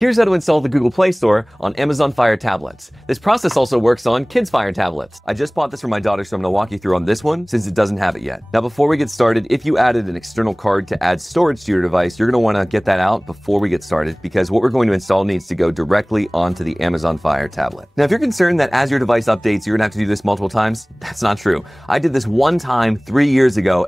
Here's how to install the Google Play Store on Amazon Fire tablets. This process also works on Kids Fire tablets. I just bought this for my daughter, so I'm gonna walk you through on this one since it doesn't have it yet. Now, before we get started, if you added an external card to add storage to your device, you're gonna wanna get that out before we get started because what we're going to install needs to go directly onto the Amazon Fire tablet. Now, if you're concerned that as your device updates, you're gonna have to do this multiple times, that's not true. I did this one time three years ago,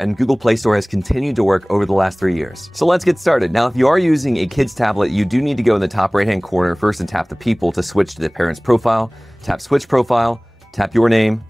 and Google Play Store has continued to work over the last three years. So let's get started. Now, if you are using a kid's tablet, you do need to go in the top right-hand corner first and tap the people to switch to the parent's profile. Tap switch profile, tap your name.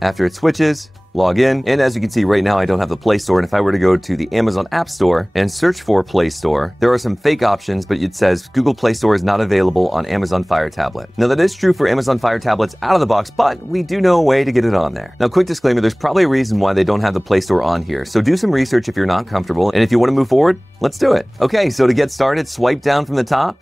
After it switches, log in. And as you can see right now, I don't have the Play Store. And if I were to go to the Amazon App Store and search for Play Store, there are some fake options, but it says Google Play Store is not available on Amazon Fire Tablet. Now that is true for Amazon Fire tablets out of the box, but we do know a way to get it on there. Now, quick disclaimer, there's probably a reason why they don't have the Play Store on here. So do some research if you're not comfortable. And if you want to move forward, let's do it. Okay, so to get started, swipe down from the top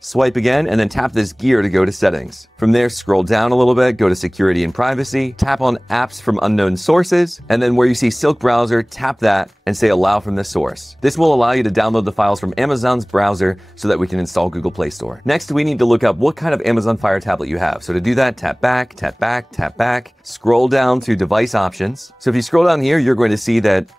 Swipe again and then tap this gear to go to settings. From there, scroll down a little bit, go to security and privacy, tap on apps from unknown sources, and then where you see Silk browser, tap that and say allow from this source. This will allow you to download the files from Amazon's browser so that we can install Google Play Store. Next, we need to look up what kind of Amazon Fire tablet you have. So to do that, tap back, tap back, tap back, scroll down to device options. So if you scroll down here, you're going to see that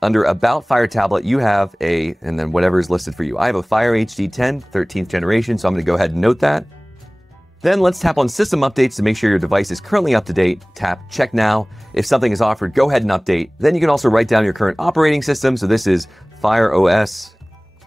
under About Fire Tablet, you have a, and then whatever is listed for you. I have a Fire HD 10, 13th generation, so I'm going to go ahead and note that. Then let's tap on System Updates to make sure your device is currently up to date. Tap Check Now. If something is offered, go ahead and update. Then you can also write down your current operating system. So this is Fire OS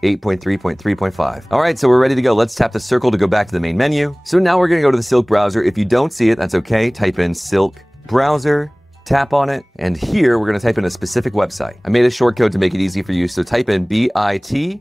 8.3.3.5. All right, so we're ready to go. Let's tap the circle to go back to the main menu. So now we're going to go to the Silk browser. If you don't see it, that's okay. Type in Silk browser tap on it, and here we're going to type in a specific website. I made a shortcode to make it easy for you, so type in bit.ly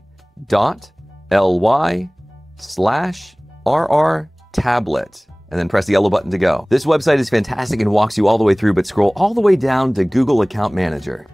slash rr tablet and then press the yellow button to go. This website is fantastic and walks you all the way through, but scroll all the way down to Google Account Manager.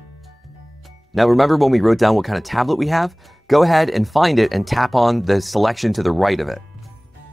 Now remember when we wrote down what kind of tablet we have? Go ahead and find it and tap on the selection to the right of it.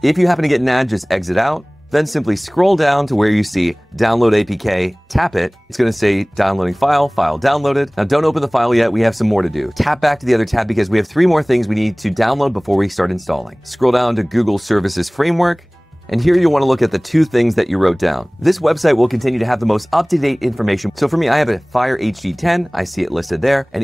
If you happen to get an ad, just exit out then simply scroll down to where you see download APK, tap it. It's going to say downloading file, file downloaded. Now don't open the file yet, we have some more to do. Tap back to the other tab because we have three more things we need to download before we start installing. Scroll down to Google Services Framework, and here you'll want to look at the two things that you wrote down. This website will continue to have the most up-to-date information. So for me, I have a Fire HD 10. I see it listed there. And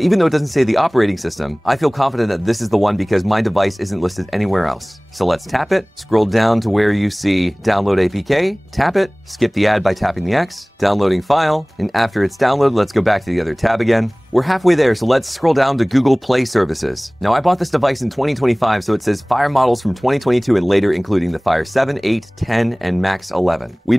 even though it doesn't say the operating system, I feel confident that this is the one because my device isn't listed anywhere else. So let's tap it, scroll down to where you see download APK, tap it, skip the ad by tapping the X, downloading file, and after it's downloaded, let's go back to the other tab again. We're halfway there, so let's scroll down to Google Play Services. Now, I bought this device in 2025, so it says Fire models from 2022 and later, including the Fire 7, 8, 10, and Max 11. We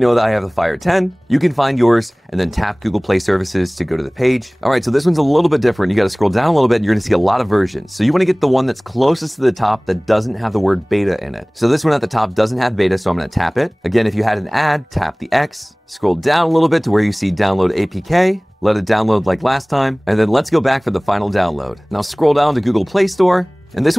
know that I have the Fire 10. You can find yours and then tap Google Play Services to go to the page. All right, so this one's a little bit different. You got to scroll down a little bit and you're going to see a lot of versions. So you want to get the one that's closest to the top that doesn't have the word beta in it. So this one at the top doesn't have beta, so I'm going to tap it. Again, if you had an ad, tap the X. Scroll down a little bit to where you see download APK let it download like last time, and then let's go back for the final download. Now scroll down to Google Play Store, and this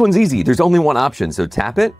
one's easy. There's only one option, so tap it,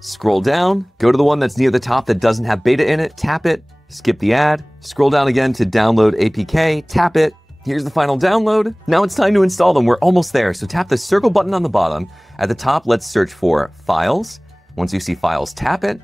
scroll down, go to the one that's near the top that doesn't have beta in it, tap it, skip the ad, scroll down again to download APK, tap it, Here's the final download. Now it's time to install them. We're almost there. So tap the circle button on the bottom. At the top, let's search for Files. Once you see Files, tap it.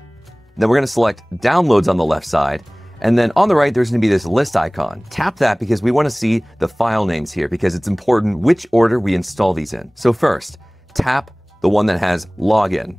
Then we're going to select Downloads on the left side. And then on the right, there's going to be this list icon. Tap that because we want to see the file names here because it's important which order we install these in. So first, tap the one that has login.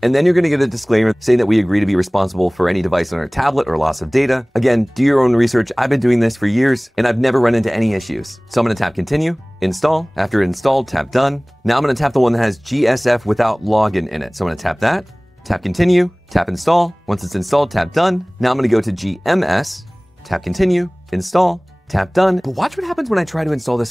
And then you're going to get a disclaimer saying that we agree to be responsible for any device on our tablet or loss of data. Again, do your own research. I've been doing this for years and I've never run into any issues. So I'm going to tap continue, install. After installed, tap done. Now I'm going to tap the one that has GSF without login in it. So I'm going to tap that. Tap continue, tap install. Once it's installed, tap done. Now I'm gonna go to GMS, tap continue, install, tap done. But watch what happens when I try to install this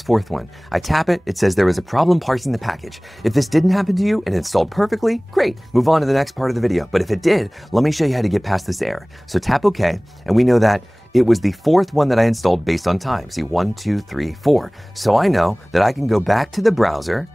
fourth one. I tap it, it says there was a problem parsing the package. If this didn't happen to you and it installed perfectly, great, move on to the next part of the video. But if it did, let me show you how to get past this error. So tap OK, and we know that it was the fourth one that I installed based on time. See, one, two, three, four. So I know that I can go back to the browser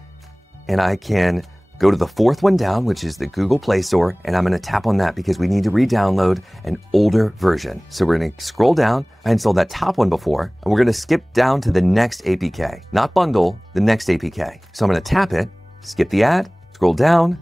and I can Go to the fourth one down, which is the Google Play Store, and I'm going to tap on that because we need to re-download an older version. So we're going to scroll down. I installed that top one before, and we're going to skip down to the next APK, not bundle, the next APK. So I'm going to tap it, skip the ad, scroll down,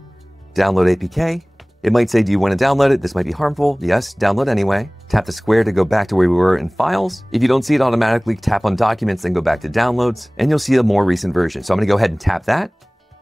download APK, It might say, do you want to download it? This might be harmful. Yes, download anyway. Tap the square to go back to where we were in files. If you don't see it automatically, tap on documents, then go back to downloads, and you'll see a more recent version. So I'm gonna go ahead and tap that.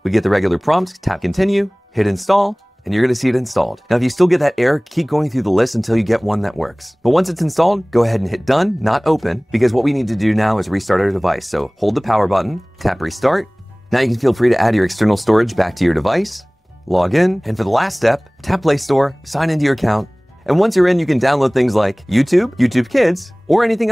We get the regular prompt, tap continue, hit install, and you're gonna see it installed. Now, if you still get that error, keep going through the list until you get one that works. But once it's installed, go ahead and hit done, not open, because what we need to do now is restart our device. So hold the power button, tap restart. Now you can feel free to add your external storage back to your device, log in, and for the last step, tap Play Store, sign into your account, and once you're in, you can download things like YouTube, YouTube Kids, or anything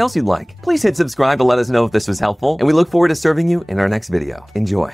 else you'd like. Please hit subscribe to let us know if this was helpful, and we look forward to serving you in our next video. Enjoy.